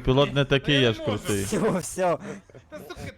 Пілот не такий, я ж крутий. Все, все.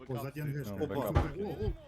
О, за ТНГ. Ну, Опа. опа.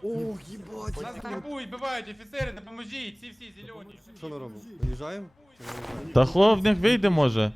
О, о, о, ебать. Нас грабують, бивають, офіцери, допоможіть, всі всі зелені. Що ми робимо? Виїжджаємо? Чи не виїжджаємо? Та хлоп в них вийде може.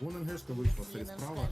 Вон НГшка вийшла, стоїть справа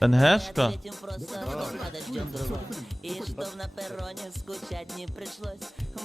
і... НГшка? Подождем другой. И чтоб на перроне скучать не пришлось,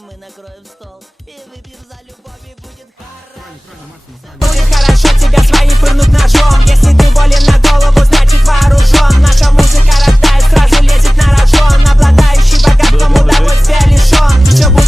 мы накроем стол и выпьем за любовь и будет хорошо. Правильно, правильно, Максима, правильно. Будет хорошо тебя свои пырнуть ножом Если ты болен на голову, значит вооружен Наша музыка рождает, сразу лезет на рожон. Обладающий богатством удовольствия лишен Все будет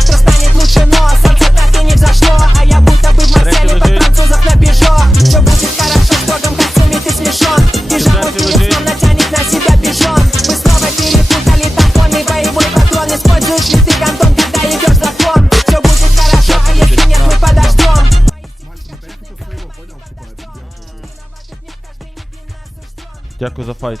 Дякую за файт.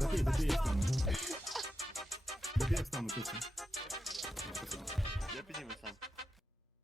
Добей, добей, я точно.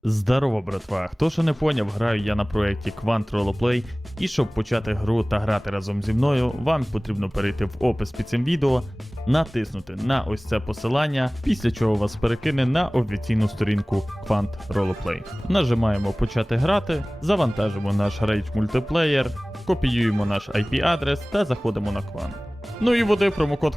Здорово, братва! Хто що не поняв, граю я на проєкті Quant Roleplay, і щоб почати гру та грати разом зі мною, вам потрібно перейти в опис під цим відео, натиснути на ось це посилання, після чого вас перекине на офіційну сторінку Quant Roleplay. Нажимаємо почати грати, завантажимо наш Rage мультиплеєр, копіюємо наш IP-адрес та заходимо на Quant. Ну і води промокод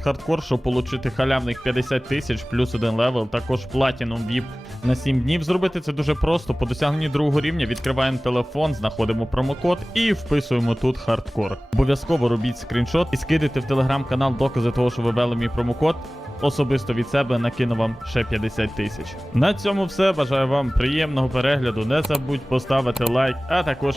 хардкор, щоб отримати халявних 50 тисяч плюс один левел, також Platinum VIP на 7 днів. Зробити це дуже просто. По досягненні другого рівня відкриваємо телефон, знаходимо промокод і вписуємо тут хардкор. Обов'язково робіть скріншот і скидайте в телеграм-канал докази того, що ви ввели мій промокод. Особисто від себе накину вам ще 50 тисяч. На цьому все. Бажаю вам приємного перегляду. Не забудь поставити лайк, а також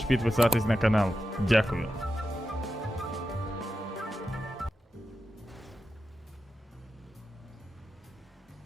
підписатись на канал. Дякую.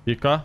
Піка?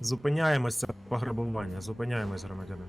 Зупиняємося пограбування, зупиняємось, громадянин.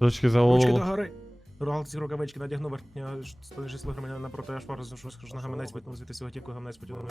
Ручки за Ручки голову. догори. Рогалці рукавички надягнув верхня спонижисло громадянина напроти аж пару ж на гаманець витягнув звідти тіпку гаманець потягнув.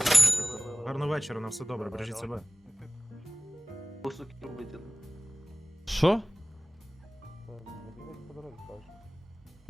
Гарного вечора, на все добре, бережіть себе. Що?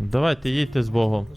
Давайте їдьте з Богом.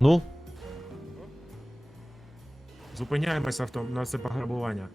Ну, Зупиняємося авто на це пограбування.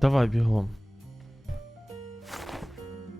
давай бігом.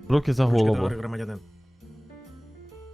Руки за Ручки голову. догори, громадянин.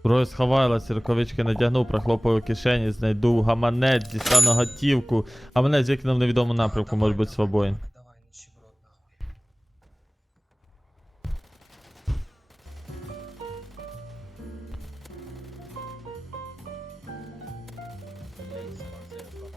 Зброю сховалась, рукавички надягнув, прохлопаю кишені, знайду гаманець, дістану готівку. Гаманець викинув в невідому напрямку, може бути свободен.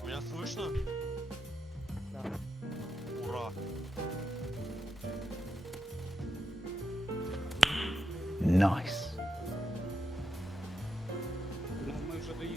Меня слышно? Да. Ура! Ми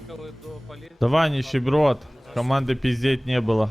доїхали до поліції. Давай, нищеброд. Команди піздеть не було.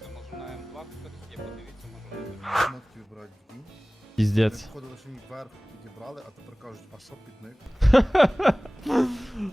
Це може на М2 хтось є, подивіться, може не Нотки брати в дім. Піздець. Входили, що їх вверх підібрали, а тепер кажуть, а що підник?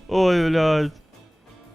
Ой, блядь.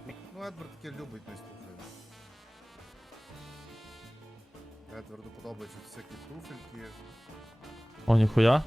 Ну, Едвард таке любить, не слухає. Едварду подобаються всякі туфельки. О, ніхуя.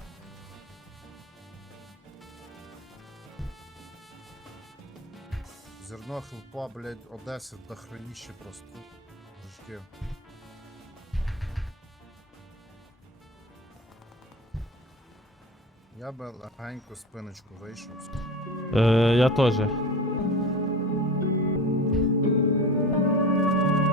Зерно хелпа, блядь, Одеси до хреніще просто. Дружки. Я би легенько спиночку вийшов. Е, я теж.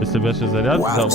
Ти себе ще заряд взяв?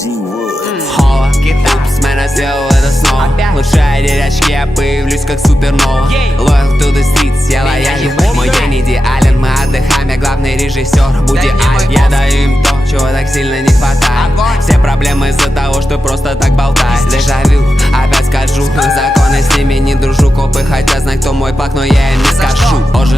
Хола, Упс, мене сделал это снова. Лучше одеть очки, я появлюсь как супернова. Loyal to the streets, я лоялен Мой день идеален, мы отдыхаем, я главный режиссер. Будь идеален, я даю им то, чего так сильно не хватает. Все проблемы из-за того, что просто так болтаешь Дежавю, опять скажу Законы с ними не дружу, копы хотят знать, кто мой пак, но я им не скажу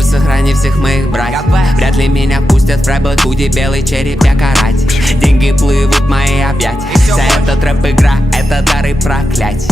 сохрани всех моих братьев Вряд ли меня пустят в фрай-худи белый череп я карать Деньги плывут в мои объятия Вся эта трэп-игра, это дары проклятий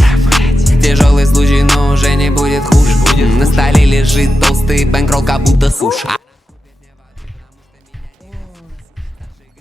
Тяжелый случай, но уже не будет хуже На столе лежит толстый бэнкролл, как будто суша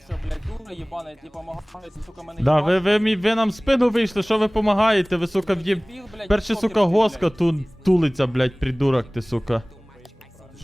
Що, блядь, дура єбана, ти помагаєш, сука, мене Да, їбать. ви, ви, мі- ви нам в спину вийшли, що ви помагаєте, ви, сука, в'їб... Біг, блядь, Перше, покер сука, ти, госка блядь. ту, тулиться, блядь, придурок ти, сука.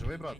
Ти живий, брат?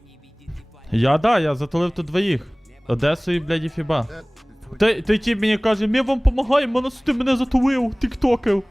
Я, да, я затулив тут двоїх. Одесу і, блядь, і Фіба. Де? Ти- Той, той тіп мені каже, ми вам помагаємо, нас ти мене затулив, тіктоків.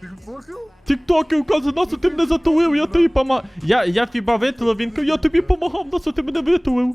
Ти плакав? Тіктоків, каже, нас ти мене затулив, я тобі помаг... Я, я Фіба витулив, він каже, я тобі помагав, нас ти мене витулив.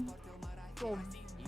Там,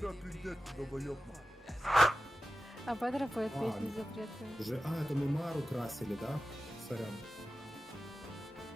бля, пиздец, долбоёб. А Петра поет А, песни ну. запретные. Уже, а, это мы Мару красили, да? Сорян.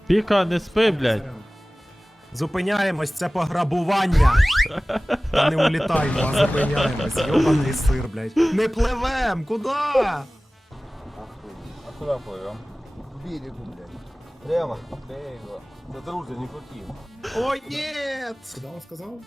Піка, не спи, блядь. Зупиняємось, це пограбування. Та не улітаймо, а зупиняємось. Йобаний сир, блядь. Не пливем, куди? Берегу, блядь. Прямо, берега. Це друзі, не хотів. Ой, ні! Куда он сказал?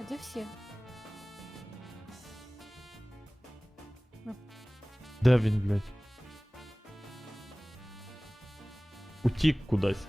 А где все? Де він, блядь? Утік кудись.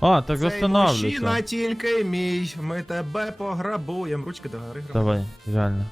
А, так мужчина тільки мій. Ми тебе пограбуємо. Ручки до гори грабуємо. Давай, реально.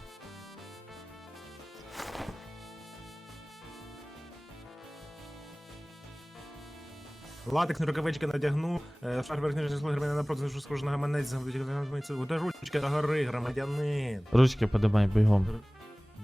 Латексні рукавички надягну, е, шар верхній число громадянина напроти, що схоже на гаманець, загадується. Де ручки до гори, громадянин. Ручки подимай бігом.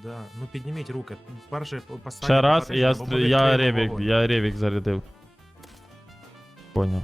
Да, ну підніміть руки. Перше поставте. Ще раз, і я, стр- я ревік, я ревік зарядив. Поняв.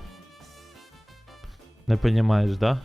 Не понімаєш, да?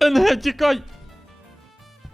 НГ, тікай!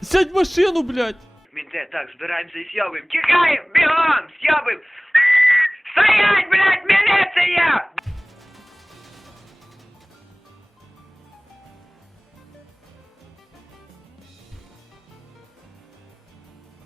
Сядь в машину, блядь! Мінте, так, збираємося і с'явим. Тікаємо! Бігом! С'явим! Стоять, блядь, міліція!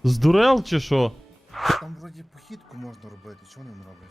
Здурел чи що? Там вроді похідку можна робити, чого не робиш?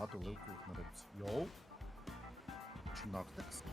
Багато ливку їх на рибці. Йоу? Чи нахтекс?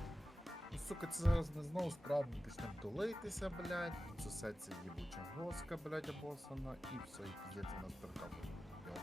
Ну, сука, це зараз ми знову справді почнемо долитися, блядь. Суседці їбуча госка, блядь, обосана, і все, і піздець у нас. Йоу.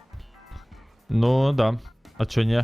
Ну, да. А чо ні?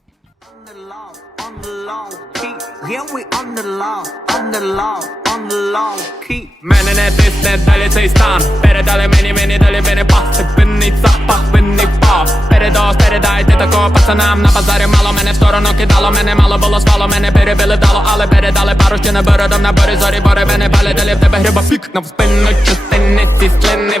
On the law, on the law, keep. Yeah, we on the law, on the law, on the law, keep. Мене не тисне далі цей стан Передали мені, мені далі мене пас Винний запах, винний пах Передос, передайте такого пацанам. На базарі мало мене в сторону кидало Мене. Мало було свало, мене перебили вдало Але передали пару ще не бородом на борі. Зорі Бори мене пали, далі в тебе гриба пікнув спину Частини ці слини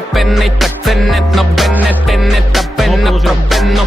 винний Так не новини, ти не та винна Положив. провину.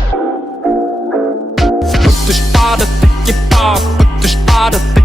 Будеш падати, тіпа, будеш падати,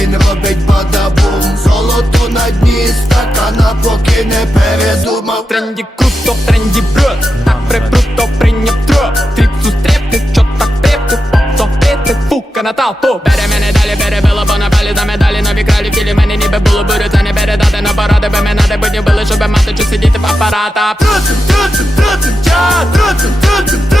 він робить бадабум. Золото на дні, стакана поки не передумав. Тренді круто, тренді бред Так прикруто прийняв тро. Тріп зустріти, що так трепти Повторити, фука на толпу Бере мене далі, бере било, бо на палі за медалі. Нові кралі в тілі мені ніби було бурю Це не передати на поради, би мене де будь били, щоб мати чи сидіти в апаратах. Трутим, трутим, трутим, ча. Трутим, трутим, трутим,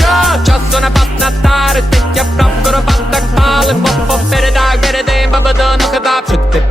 ча Часу на пас на тари, я прав коробат так пали Бо попередак, передим, бабаду, ну хадап Що ти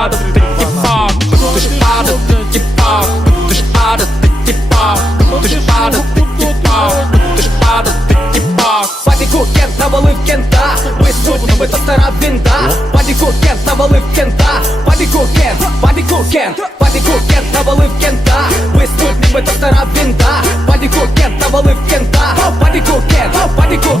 Виснуть, ніби то стара вінда Паді кент навалив кента. Паді кент, паді кент Паді кент навалив кента. Виснуть, ніби то стара вінда Паді кент навалив кента. Паді кент, паді кент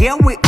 Yeah, we